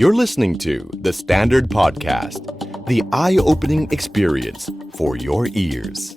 You're listening to The Standard Podcast, the eye opening experience for your ears.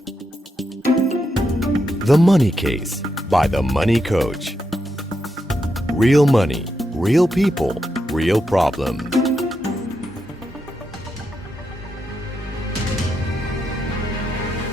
The Money Case by The Money Coach. Real money, real people, real problem.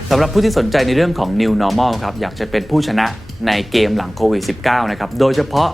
สำหรับผู้ที่สนใจในเรื่องของ New Normal ครับ อยากจะเป็นผู้ชนะในเกมหลังโควิด -19 นะครับ โดยเฉพาะ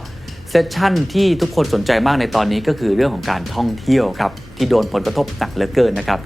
เซสชั่นที่ทุกคนสนใจมากในตอนนี้ก็คือเรื่องของการท่องเที่ยวครับ ที่โดนผลกระทบหนักเหลือเกินนะครับ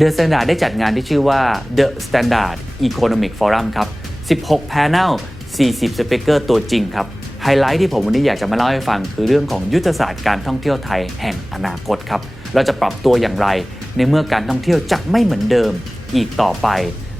The Standard ได้จัดงานที่ชื่อว่า The Standard Economic Forum ครับ 16 panel 40 speaker ตัวจริงครับ ไฮไลท์ที่ผมวันนี้อยากจะมาเล่าให้ฟัง คือเรื่องของยุทธศาสตร์การท่องเที่ยวไทยแห่งอนาคตครับ เราจะปรับตัวอย่างไร ในเมื่อการท่องเที่ยวจะไม่เหมือนเดิมอีกต่อไป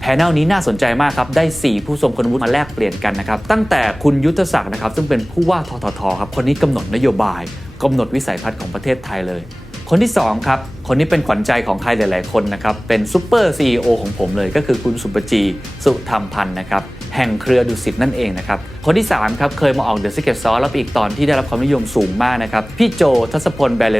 แพนลนี้น่าสนใจมากครับ ได้ 4 ผู้ทรงคุณวุฒิมาแลกเปลี่ยนกันนะครับ ตั้งแต่คุณยุทธศักดิ์นะครับ ซึ่งเป็นผู้ว่าทททครับ คนนี้กำหนดนโยบายกำหนดวิสัยทัศน์ของประเทศไทยเลย คนที่ 2 ครับ คนนี้เป็นขวัญใจของใครหลาย ๆ คนนะครับ เป็นซูเปอร์ซีอของผมเลย ก็คือคุณสุปจีสุธรรมพันธ์นะครับแห่งเครือดุสิตนั่นเองนะครับ คนที่ 3 ครับ เคยมาออก The Secret Sauce แล้วอีกตอนที่ได้รับความนิยมสูงมากนะครับ พี่โจทัศพลแบลเล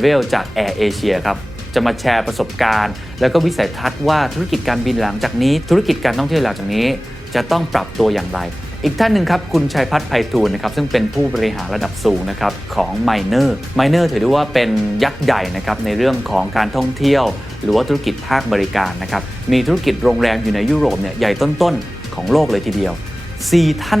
เวลจาก Air Asia ครับ จะมาแชร์ประสบการณ์ แล้วก็วิสัยทัศน์ว่าธุรกิจการบินหลังจากนี้ ธุรกิจการท่องเที่ยวหลังจากนี้ จะต้องปรับตัวอย่างไร อีกท่านหนึ่งครับคุณชัยพัฒน์ไพฑูรย์นะครับซึ่งเป็นผู้บริหารระดับสูงนะครับของ m i n e r m i n e r ถือได้ว่าเป็นยักษ์ใหญ่นะครับในเรื่องของการท่องเที่ยว หรือว่าธุรกิจภาคบริการนะครับมีธุรกิจโรงแรมอยู่ในยุโรปเนี่ยใหญ่ต้นๆของโลกเลยทีเดียว 4 ท่าน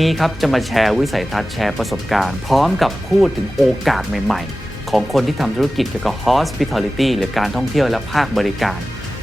นี้ครับจะมาแชร์วิสัยทัศน์แชร์ประสบการณ์ พร้อมกับพูดถึงโอกาสใหม่ ๆ ของคนที่ทำธุรกิจเกี่ยวกับ hospitality หรือการท่องเที่ยวและภาคบริการ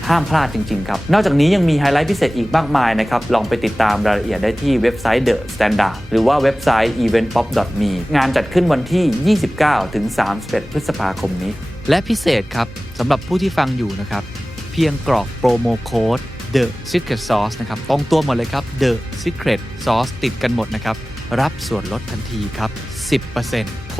ห้ามพลาดจริง ๆ ครับ นอกจากนี้ยังมีไฮไลท์พิเศษอีกมากมายนะครับ ลองไปติดตามรายละเอียดได้ที่เว็บไซต์ The Standard หรือว่าเว็บไซต์ eventpop.me งานจัดขึ้นวันที่ 29 ถึง 31 พฤษภาคมนี้ และพิเศษครับสำหรับผู้ที่ฟังอยู่นะครับ เพียงกรอกโปรโมโค้ด The Secret Sauce นะครับตรงตัวหมดเลยครับ The Secret Sauce ติดกันหมดนะครับ รับส่วนลดทันทีครับ 10% ค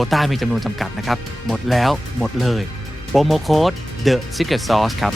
วต้ามีจำนวนจำกัดนะครับ หมดแล้วหมดเลย โปรโมโค้ด The Secret Sauce ครับ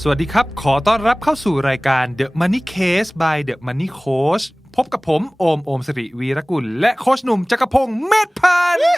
สวัสดีครับ ขอต้อนรับเข้าสู่รายการ The Money Case by The Money Coach พบกับผม โอม โอมสิริวีรกุล และโคชหนุ่มจักรพงศ์เมธพันธ์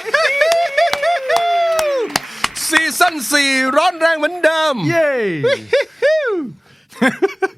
ซีซั่นสี่ร้อนแรงเหมือนเดิม เย้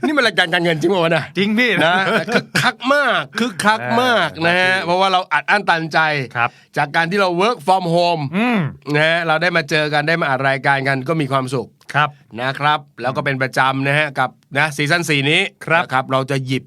นี่มันรายการการเงินจริงป่าวะนะจริงพี่นะคึกคักมากคึกคักมากนะฮะเพราะว่าเราอัดอั้นตันใจครับจากการที่เรา work from home อืมนะฮะเราได้มาเจอกันได้มาอัดรายการกันก็มีความสุขครับนะครับ แล้วก็เป็นประจำนะฮะกับนะซีซั่นสี่นี้ครับนะครับ เราจะหยิบ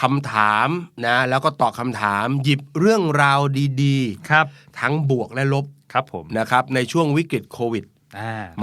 คำถามนะ แล้วก็ตอบคำถาม หยิบเรื่องราวดีครับๆทั้งบวกและลบครับผมนะครับในช่วงวิกฤตโควิดอ่า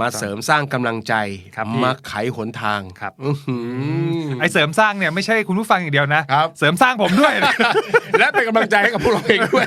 มาเสริมสร้างกำลังใจครับพี่มาไขหนทางครับอื้อหือไอเสริมสร้างเนี่ยไม่ใช่คุณผู้ฟังอย่างเดียวนะครับเสริมสร้างผมด้วย และเป็นกำลังใจให้กับพวกเราเองด้วย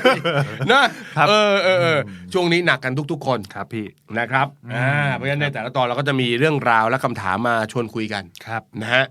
นะครับเออเออเออช่วงนี้หนักกันทุก ๆ คนครับพี่นะครับอ่าเพราะฉะนั้นในแต่ละตอนเราก็จะมีเรื่องราวและคำถามมาชวนคุยกันครับนะฮะ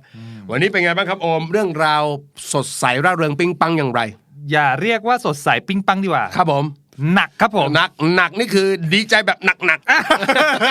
วันนี้เป็นไงบ้างครับโอม เรื่องราวสดใสร่าเริงปิ๊งปังอย่างไร อย่าเรียกว่าสดใสปิ้งปังดีกว่าครับผม หนักครับผม หนักหนักนี่คือดีใจแบบหนักหนัก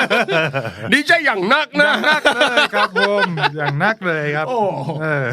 ๆดีใจอย่างหนักอนะย่างนักเลยครับผมอย่างนักเลยครับ โอ้เออ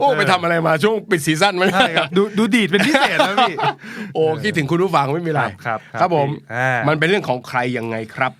โอ้ไปทำอะไรมาช่วงปิดซีซั่นไหมใช่ครับดูดูดีดเป็นพิเศษนะพี่โอ้คิดถึงคุณผู้ฟังไม่มีไรครับ ครับครับผมอ่ามัมันเป็นเรื่องของใครยังไงครับ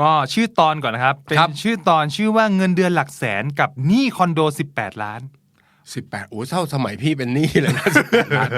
ก็ชื่อตอนก่อนนะครับ เป็นครับชื่อตอนชื่อว่าเงินเดือนหลักแสนกับหนี้คอนโด 18 ล้าน สิบแปดโอ้เท่าสมัยพี่เป็นหนี้เลยนะ18ล้าน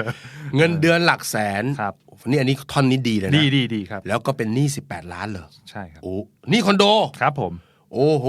เงินเดือนหลักแสนครับนี่อันนี้ท่อนนี้ดีเลยนะดีดีดีครับ แล้วก็เป็นหนี้สิบแปดล้านเหรอใช่ครับโอ้หนี่คอนโดครับผม โอ้โห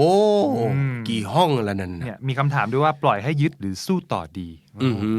อืมกี่ห้องแล้วนั่นเนี่ยนะมีคำถามด้วยว่าปล่อยให้ยึดหรือสู้ต่อดีอือหื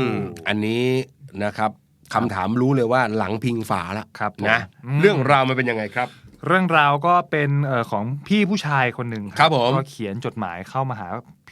ออันนี้นะครับคำถามรู้เลยว่าหลังพิงฝาละครับผมนะอืมเรื่องราวมันเป็นยังไงครับ เรื่องราวก็เป็นเอ่อของพี่ผู้ชายคนหนึ่งครับผมก็เขียนจดหมายเข้ามาหา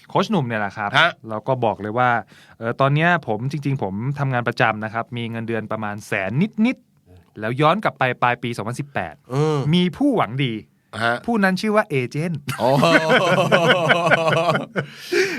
โค้ชหนุ่มเนี่ยแหละครับฮะ แล้วก็บอกเลยว่าเออตอนเนี้ยผมจริง ๆ ผมทำงานประจำนะครับ มีเงินเดือนประมาณแสนนิดๆแล้วย้อนกลับไปปลายปี 2018 เออมีผู้หวังดี ฮะผู้นั้นชื่อว่าเอเจนต์โอ้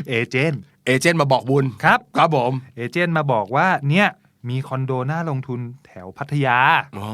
เอเจนต์เอเจนต์มาบอกบุญ ครับ ครับผม เอเจนต์มาบอกว่าเนี่ย มีคอนโดน่าลงทุนแถวพัทยาอ๋อ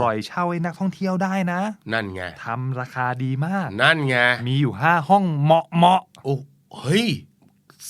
ปล่อยเช่าให้นักท่องเที่ยวได้นะ นั่นไงทำราคาดีมาก นั่นไง มีอยู่ห้าห้องเหมาะเหมาะโอ้เฮ้ย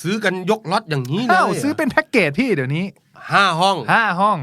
ซื้อกันยกล็อตอย่างนี้เลอ้าวยซื้อเป็นแพ็กเกจพี่เดี๋ยวนี้ห้าห้องห้าห้อง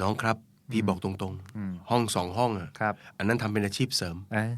น้องครับ พี่บอกตรงอืมๆห้องสองห้องอะครับอันนั้นทำเป็นอาชีพเสริมเอ้ย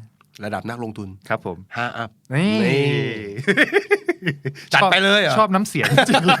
ระดับนักลงทุนครับผมห้าอัพนี่นี่จัดไปเลยเหรอชอบน้ำเสียงจริงๆเลย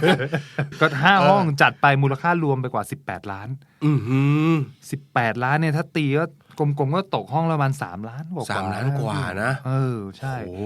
ก็ห้าห้องจัดไปมูลค่ารวมไปกว่า18ล้าน อือหือ18ล้านเนี่ยถ้าตีก็กลมๆก็ตกห้องละประมาณ3ล้านกว่าๆสามล้านกว่านะ เออ ใช่โอ้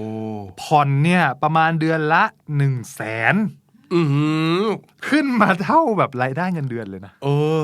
ผ่อนเนี่ย ประมาณเดือนละ1นึ่งแสนอือหือขึ้นมาเท่าแบบรายได้เงินเดือนเลยนะ เออ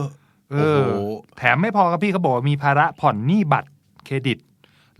เอโอ้อโหแถมไม่พอครับพี่เขาบอกว่ามีภาระผ่อนหนี้บัตรเครดิต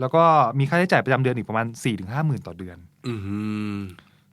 แล้วก็มีค่าใช้จ่ายประจำเดือนอีกประมาณ4ี่ถึงห้าหมื่นต่อเดือนอือหือ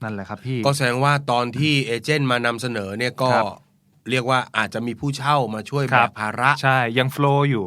นั่นแหละครับพี่ก็แสดงว่าตอนที่เอเจนต์มานำเสนอเนี่ยก็ครับเรียกว่าอาจจะมีผู้เช่ามาช่วยคแบรับกภาระ ใช่ยังโฟลว์อยู่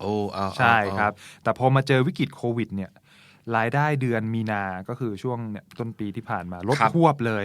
โอ้เอาเอาใช่เอาครับ แต่พอมาเจอวิกฤตโควิดเนี่ยรายได้เดือนมีนา ก็คือช่วงเนี่ยต้นปีที่ผ่านมาลดครับควบเลย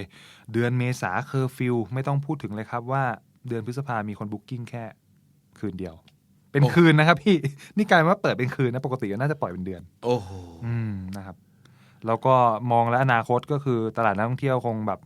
เดือนเมษาเคอร์ฟิวไม่ต้องพูดถึงเลยครับว่าเดือนพฤษภามีคนบุ๊กิ้งแค่ คืนเดียว เป็นคืนนะครับ พี่นี่กลายเป็นว่าเปิดเป็นคืนนะปกติก็น่าจะปล่อยเป็นเดือน โอ้โหอืมนะครับ แล้วก็มองและอนาคตก็คือตลาดนักท่องเที่ยวคงแบบ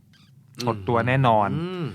หดตัวแน่นอนม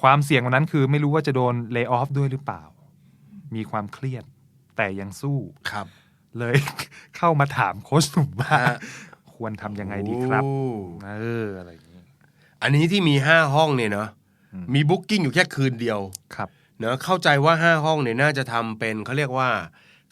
ความเสี่ยงวันนั้นคือไม่รู้ว่าจะโดนเลิกออฟด้วยหรือเปล่า มีความเครียด แต่ยังสู้ครับ เลยเข้ามาถามโค้ชหนุ่มว่าฮะควรทำยังไงดีครับโอ้เอออะไรอย่างนี้ อันนี้ที่มีห้าห้องเนี่ยเนาะอืมมีบุ๊กิ้งอยู่แค่คืนเดียวครับ เนอะเข้าใจว่าห้าห้องเนี่ยน่าจะทำเป็นเขาเรียกว่า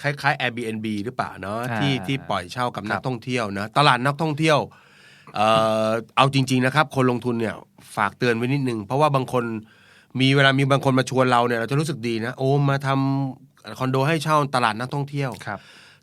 คล้ายๆ Airbnb หรือเปล่าเนาะอ่าที่ที่ปล่อยเช่ากับครับนักท่องเที่ยวนะตลาดนักท่องเที่ยวเอ่อเอาจริง ๆนะครับ คนลงทุนเนี่ยฝากเตือนไว้นิดนึงเพราะว่าบางคนมีเวลามีบางคนมาชวนเราเนี่ยเราจะรู้สึกดีนะโอ้มาทำคอนโดให้เช่าตลาดนักท่องเที่ยวครับ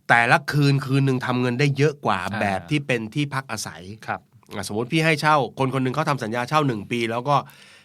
แต่ละคืนคืนหนึ่งทำเงินได้เยอะกว่าอ่าแบบที่เป็นที่พักอาศัยครับอะสมมติพี่ให้เช่า คนคนหนึ่งเขาทำสัญญาเช่าหนึ่งปี แล้วก็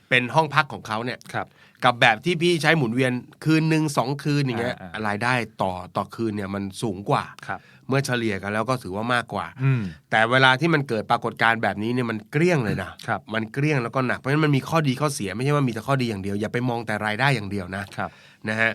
เป็นห้องพักของเขาเนี่ยครับ กับแบบที่พี่ใช้หมุนเวียนคืนหนึ่งสองคืนอย่างเงี้ยอ่าอ่ารายได้ต่อต่อคืนเนี่ยมันสูงกว่า ครับเมื่อเฉลี่ยกันแล้วก็ถือว่ามากกว่า อืม แต่เวลาที่มันเกิดปรากฏการณ์แบบนี้เนี่ยมันเกลี้ยงเลยนะครับ มันเกลี้ยงแล้วก็หนักเพราะฉะนั้นมันมีข้อดีข้อเสียไม่ใช่ว่ามีแต่ข้อดีอย่างเดียวอย่าไปมองแต่รายได้อย่างเดียวนะครับ นะฮะ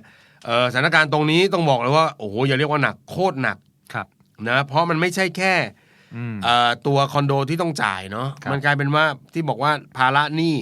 เอ่อสถานการณ์ตรงนี้ต้องบอกเลยว่าโอ้โหอย่าเรียกว่าหนักโคตรหนักครับนะเพราะมันไม่ใช่แค่อืม เอ่อตัวคอนโดที่ต้องจ่ายเนาะครับ มันกลายเป็นว่าที่บอกว่าภาระหนี้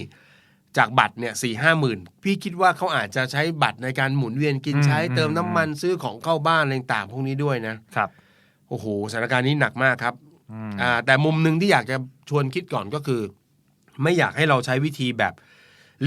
จากบัตรเนี่ยสี่ห้าหมื่นพี่คิดว่าเขาอาจจะใช้บัตรในการหมุนเวียนกินใช้เติมน้ำมันซื้อของเข้าบ้านอะไรต่างๆพวกนี้ด้วยนะครับโอ้โหสถานการณ์นี้หนักมากครับอืมอ่าแต่มุมหนึ่งที่อยากจะชวนคิดก่อนก็คือ ไม่อยากให้เราใช้วิธีแบบ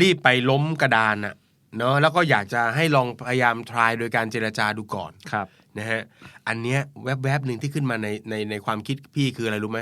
รีบไปล้มกระดานน่ะเนาะแล้วก็อยากจะให้ลองพยายามทรายโดยการเจรจาดูก่อนครับนะฮะอันเนี้ยแวบๆหนึ่งที่ขึ้นมาในในในความคิดพี่คืออะไรรู้ไหม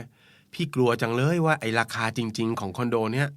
พี่กลัวจังเลยว่าไอ้ราคาจริง ๆ ของคอนโดเนี้ย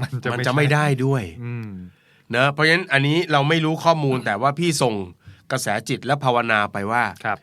มันจะมันไม่จะไม่ใช่ได้ด้วยอืมเนอะเพราะฉะนั้นอันนี้เราไม่รู้ข้อมูลแต่ว่าพี่ส่งกระแสจิตและภาวนาไปว่าครับ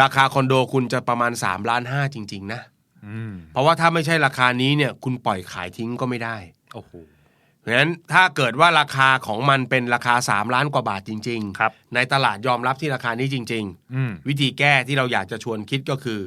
ราคาคอนโดคุณจะประมาณ3ล้านห้าจริง ๆ นะอืมเพราะว่าถ้าไม่ใช่ราคานี้เนี่ย คุณปล่อยขายทิ้งก็ไม่ได้โอ้โหเพราะฉะนั้นถ้าเกิดว่าราคาของมันเป็นราคา3ล้านกว่าบาทจริงครับ ในตลาดยอมรับที่ราคานี้จริงๆอืมวิธีแก้ที่เราอยากจะชวนคิดก็คือ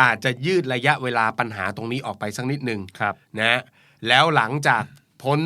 อาจจะยืดระยะเวลาปัญหาตรงนี้ออกไปสักนิดหนึ่งครับนะ แล้วหลังจาก พ้น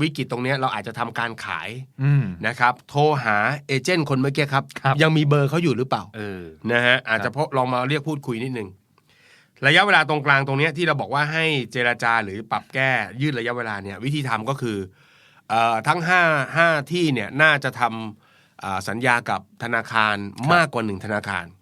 วิกฤตตรงเนี้ยเราอาจจะทำการขายอืมนะครับ โทรหาเอเจนต์คนเมื่อกี้ครับครับยังมีเบอร์เขาอยู่หรือเปล่าเออนะฮะอาจจะพบลองมาเรียกพูดคุยนิดนึงระยะเวลาตรงกลางตรงเนี้ยที่เราบอกว่าให้เจราจาหรือปรับแก้ยืดระยะเวลาเนี่ยวิธีทำก็คือเอ่อทั้งห้าห้าที่เนี่ยน่าจะทำอ่าสัญญากับธนาคารมากกว่าหนึ่งธนาคารอืม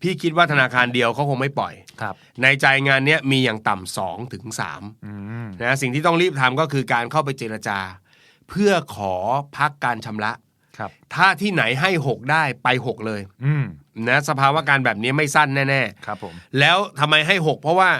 พี่คิดว่าธนาคารเดียวเขาคงไม่ปล่อยครับ ในใจงานเนี้ยมีอย่างต่ำสองถึงสามอืมนะสิ่งที่ต้องรีบทำก็คือการเข้าไปเจรจา เพื่อขอพักการชำระครับ ถ้าที่ไหนให้6ได้ไป6เลยอืมนะสภาวะการแบบนี้ไม่สั้นแน่ครับผมๆแล้วทำไมให้6เพราะว่า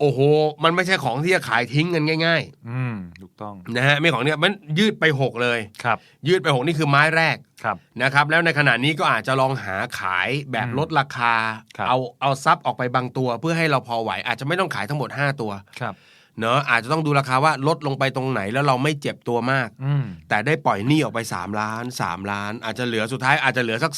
โอ้โห มันไม่ใช่ของที่จะขายทิ้งกันง่ายอืมถูกต้องๆนะฮะไม่ของเนี้ยมันยืดไป6เลย ครับ ยืดไป6นี่คือไม้แรกครับ นะครับ แล้วในขณะนี้ก็อาจจะลองหาขายแบบอืมลดราคา ครับ เอาเอาซับออกไปบางตัว เพื่อให้เราพอไหว อาจจะไม่ต้องขายทั้งหมด 5 ตัวครับ เนอะอาจจะต้องดูราคาว่าลดลงไปตรงไหนแล้วเราไม่เจ็บตัวมาก อืม แต่ได้ปล่อยหนี้ออกไป 3 ล้าน 3 ล้าน อาจจะเหลือสุดท้ายอาจจะเหลือสัก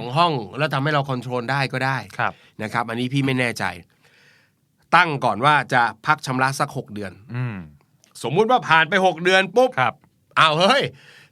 2 ห้อง แล้วทำให้เราคอนโทรลได้ก็ได้ครับ นะครับ อันนี้พี่ไม่แน่ใจ ตั้งก่อนว่าจะพักชำระสัก6เดือน อืมสมมุติว่าผ่านไป6เดือนปุ๊บครับอ้าวเฮ้ย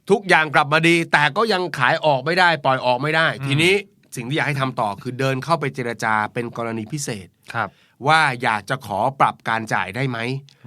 ทุกอย่างกลับมาดี แต่ก็ยังขายออกไม่ได้ ปล่อยออกไม่ได้อืมทีนี้สิ่งที่อยากให้ทำต่อคือเดินเข้าไปเจรจาเป็นกรณีพิเศษครับ ว่าอยากจะขอปรับการจ่ายได้ไหม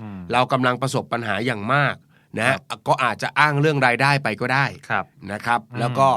อืมเรากำลังประสบปัญหาอย่างมากนะก็อาจจะอ้างเรื่องรายได้ไปก็ได้ครับนะครับอืมแล้วก็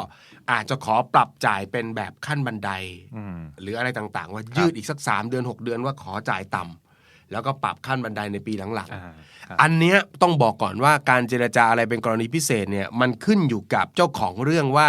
อาจจะขอปรับจ่ายเป็นแบบขั้นบันไดอืมหรืออะไรต่างๆ ว่ายืดอีกสัก 3 เดือน 6 เดือนว่าขอจ่ายต่ำแล้วก็ปรับขั้นบันไดในปีหลังอ่าครับๆอันเนี้ยต้องบอกก่อนว่าการเจรจาอะไรเป็นกรณีพิเศษเนี่ยมันขึ้นอยู่กับเจ้าของเรื่องว่า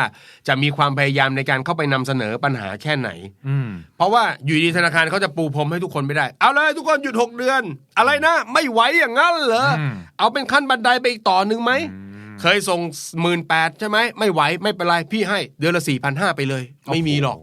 จะมีความพยายามในการเข้าไปนำเสนอปัญหาแค่ไหนอืมเพราะว่าอยู่ดีธนาคารเขาจะปูพรมให้ทุกคนไม่ได้ เอาเลยทุกคนหยุด 6 เดือน อะไรนะ ไม่ไหวอย่างนั้นเหรออมเอาเป็นขั้นบันไดไปอีกต่อหนึ่งไหมอืม เคยส่งหมื่นแปดใช่ไหมไม่ไหวไม่เป็นไรพี่ให้เดือนละสี่พันห้าไปเลย ไม่มีหรอก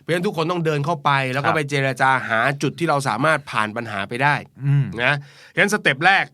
เพราะฉะนั้นทุกคนต้องเดินเข้าไป แล้วครัก็บไปเจรจาหาจุดที่เราสามารถผ่านปัญหาไปได้อืมนะฉะนั้นสเต็ปแรก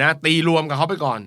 นะตีรวมกับเขาไปก่อน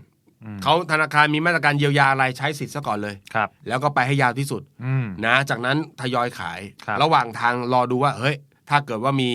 อืมเขาธนาคารมีมาตรการเยียวยาอะไรใช้สิทธิ์ซะก่อนเลยครับ แล้วก็ไปให้ยาวที่สุดอืมนะ จากนั้นทยอยขายครับระหว่างทางรอดูว่าเฮ้ย ถ้าเกิดว่ามี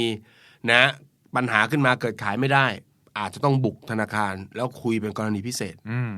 นะปัญหาขึ้นมาเกิดขายไม่ได้ อาจจะต้องบุกธนาคารแล้วคุยเป็นกรณีพิเศษอืม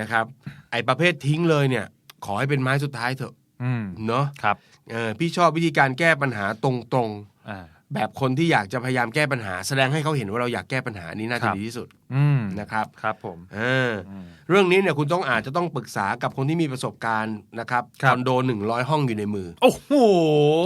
นะครับ ไอ้ประเภททิ้งเลยเนี่ย ขอให้เป็นไม้สุดท้ายเถอะอืมเนาะครับเออพี่ชอบวิธีการแก้ปัญหาตรงอ่าๆแบบคนที่อยากจะพยายามแก้ปัญหา แสดงให้เขาเห็นว่าเราอยากแก้ปัญหานี้น่าคจะรับดีที่สุดอืมนะครับครับผมเอออืมเรื่องนี้เนี่ยคุณต้องอาจจะต้องปรึกษากับคนที่มีประสบการณ์นะครับครับคอนโดหนึ่งร้อยห้องอยู่ในมือ โอ้โห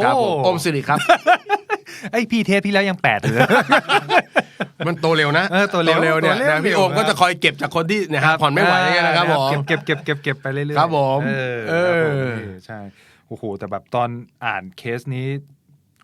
ครับผมอมสิริครับไอยพี่เทปที่แล้วยังแปดเลย มันโตเร็วนะเออโตเร็วเนี่ยโตเร็ว นะพี่โอมเร็วก็จะคอยเก็บจากคนที่เนี่ยฮะผ่อนไม่ไหวอย่างเงี้ยนะครับผม เก็บเก็บเก็บเก็บไปเรื่อยๆครับผมเออเออ ครับผมนี่ใช่โอ้โหแต่แบบตอนอ่านเคสนี้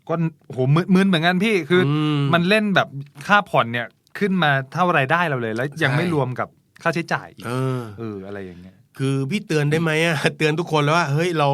ก็โอ้โหมึนมึนเหมือนกันพี่คืออมมันเล่นแบบค่าผ่อนเนี่ยขึ้นมาเท่ารายได้เราเลย แล้วยังใช่ ไม่รวมกับค่าใช้จ่ายอีกเออ เอออะไรอย่างเงี้ย คือพี่เตือนได้ไหมอะ เตือนทุกคนแล้วว่าเฮ้ยเรา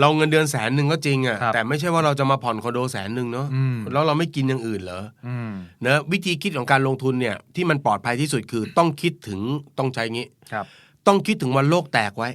เราเงินเดือนแสนหนึ่งก็จริงอะครับแต่ไม่ใช่ว่าเราจะมาผ่อนคอนโดแสนหนึ่งเนาะอืมแล้วเราไม่กินอย่างอื่นเหรออืมเนะวิธีคิดของการลงทุนเนี่ยที่มันปลอดภัยที่สุดคือต้องคิดถึงต้องใช้งี้ครับ ต้องคิดถึงวันโลกแตกไว้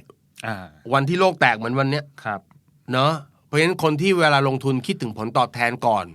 อ่าวันที่โลกแตกเหมือนวันเนี้ยครับเนาะเพราะฉะนั้นคนที่เวลาลงทุนคิดถึงผลตอบแทนก่อน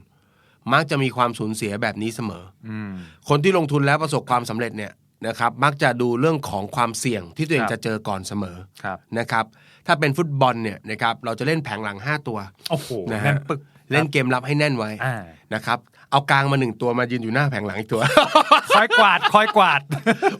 มักจะมีความสูญเสียแบบนี้เสมออืมคนที่ลงทุนแล้วประสบความสำเร็จเนี่ย นะครับมักจะดูเรื่องของความเสี่ยงที่ตัวเองครับจะเจอก่อนเสมอครับนะครับถ้าเป็นฟุตบอลเนี่ยนะครับเราจะเล่นแผงหลัง 5 ตัวโอ้โหนะแน่ฮะนปึกเล่นเกมรับให้แน่นไว้อ่านะครับ เอากลางมาหนึ่งตัวมายืนอยู่หน้าแผงหลังอีกตัว คอยกวาดคอยกวาด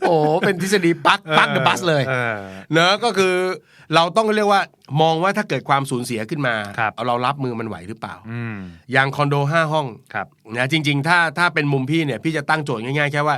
โอ้เป็นทฤษฎีปักปักเดอะบัสเลยออเนอะก็คือ เราต้องเรียกว่ามองว่าถ้าเกิดความสูญเสียขึ้นมาครับเอาเรารับมือมันไหวหรือเปล่าอืมอย่างคอนโดห้าห้องครับนะจริง ๆ ถ้าถ้าเป็นมุมพี่เนี่ยพี่จะตั้งโจทย์ง่ายๆแค่ว่า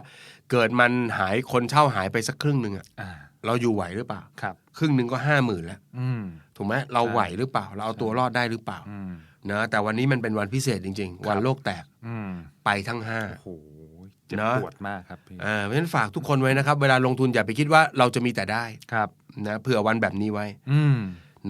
เกิดมันหายคนเช่าหายไปสักครึ่งหนึ่งอะอ่าเราอยู่ไหวหรือเปล่าครับ ครึ่งหนึ่งก็ห้าหมื่นแล้วอืมถูกไหมเราไหวหรือเปล่า เราเอาตัวรอดได้หรือเปล่าอืม นะแต่วันนี้มันเป็นวันพิเศษจริง ๆ วันโลกแตกอืมไปทั้งห้าโอ้โหเจ็บเนอะปวดมากครับพี่อ่าเพราะฉะนั้นฝากทุกคนไว้นะครับ เวลาลงทุนอย่าไปคิดว่าเราจะมีแต่ได้ครับนะเผื่อวันแบบนี้ไว้ อืม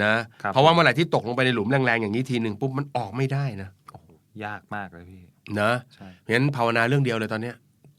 นะครับเพราะว่าเมื่อไหร่ที่ตกลงไปในหลุมแรงๆอย่างนี้ทีหนึ่งปุ๊บมันออกไม่ได้นะโอ้โหยากมากเลยพี่นะใช่เพราะฉะนั้นภาวนาเรื่องเดียวเลยตอนเนี้ย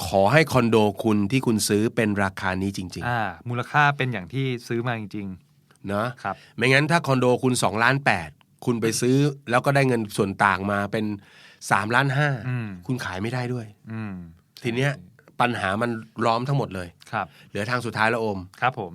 ขอให้คอนโดคุณที่คุณซื้อเป็นราคานี้จริงอ่า มูลค่าเป็นอย่างที่ซื้อมาจริงๆนะๆครับไม่งั้นถ้าคอนโดคุณ2ล้าน8 คุณไปซื้อแล้วก็ได้เงินส่วนต่างมาเป็น3ล้านอืม5คุณขายไม่ได้ด้วยอืมทีเนี้ยปัญหามันล้อมทั้งหมดเลยครับ เหลือทางสุดท้ายแล้วโอมครับ ผม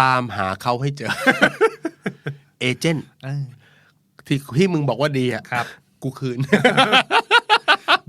ตามหาเขาให้เจอ เอเจนต์เออที่ที่มึงบอกว่าดีอะครับ กูคืน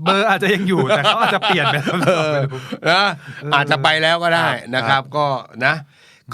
เบอร์อาจจะยังอยู่แต่เขาอาจจะเปลี่ยนไปแล้วเออนะอาจจะไปแล้วก็ได้ครับนะครับ ก็นะ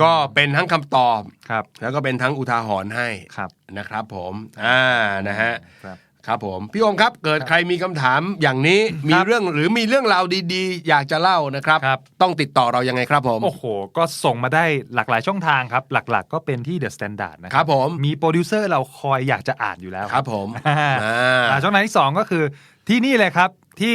ก็เป็นทั้งคำตอบครับ แล้วก็เป็นทั้งอุทาหรณ์ให้ครับนะครับ ผมอ่านะฮะครับครับผมพี่โอมครับเกิดใครมีคำถามอย่างนี้มีเรื่องหรือมีเรื่องราวดีๆ อยากจะเล่านะครับครับ ต้องติดต่อเรายังไงครับผมโอ้โห ก็ส่งมาได้หลากหลายช่องทางครับ หลักๆ ก็เป็นที่ The Standard นะคครัรับผมมีโปรดิวเซอร์เราคอยอยากจะอ่านอยู่แล้วครับผมอ่าอ่าอ่าช่องทางที่ 2 ก็คือที่นี่เลยครับที่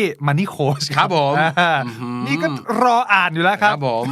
Money Coach ครับผมอ่าอื้อหือนี่ก็รออ่านอยู่แล้วคครัรับบผม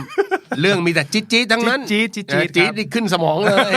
เรื่องมีแต่จี๊ดจี๊ดทั้งนั้นจี๊ดจี๊ดจี๊ดเออจี๊ดครับนี่ขึ้นสมองเลย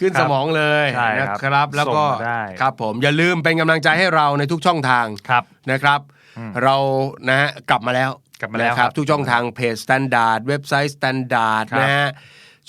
ขึ้นสมองเลยใช่นะครับ แล้วก็ส่งมาได้ครับผมอย่าลืมเป็นกำลังใจให้เราในทุกช่องทางครับนะครับอืมเรานะฮะกลับมาแล้วกลับมาแล้วนะคครัรับบทุกช่องทางเพจ Standard เว็บไซต์ Standard ครับนะฮะ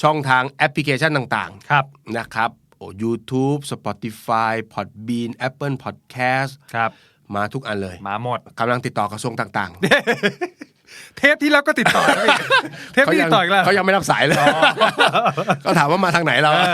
ช่องทางแอปพลิเคชันต่างครับๆนะครับโอ้ YouTube Spotify Podbean Apple Podcast ครับมาทุกอันเลย มาหมดกำลังติดต่อกระทรวงต่าง เทปที่แล้วก็ติดต่อแล้วอีกเทๆปที่ติดต่ออีกแล้ว เขายังไม่รับสายเลยเขาถามว่ามาทางไหนเราเอ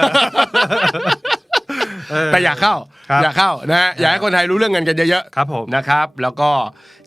เออแต่อยากเข้าครับอยากเข้านะฮะอยากให้คนไทยรู้เรื่องเงินกันเยอะครับผมๆนะครับ แล้วก็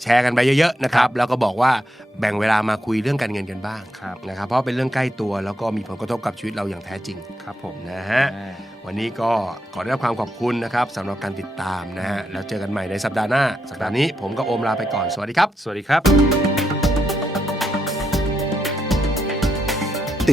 แชร์กันไปเยอะๆนะครับแล้วก็บอกว่าแบ่งเวลามาคุยเรื่องการเงินกันบ้างครับนะครับเพราะเป็นเรื่องใกล้ตัวแล้วก็มีผลกระทบกับชีวิตเราอย่างแท้จริงครับผมนะฮะวันนี้ก็ขอได้รับความขอบคุณนะครับสำหรับการติดตามนะฮะแล้วเจอกันใหม่ในสัปดาห์หน้า สัปดาห์นี้ผมกับโอมลาไปก่อนสวัสดีครับ สวัสดีครับ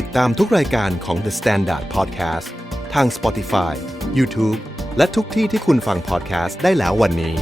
ติดตามทุกรายการของ The Standard Podcast ทาง Spotify, YouTube และทุกที่ที่คุณฟัง podcast ได้แล้ววันนี้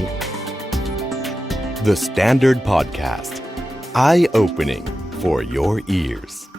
The Standard Podcast Eye Opening for your ears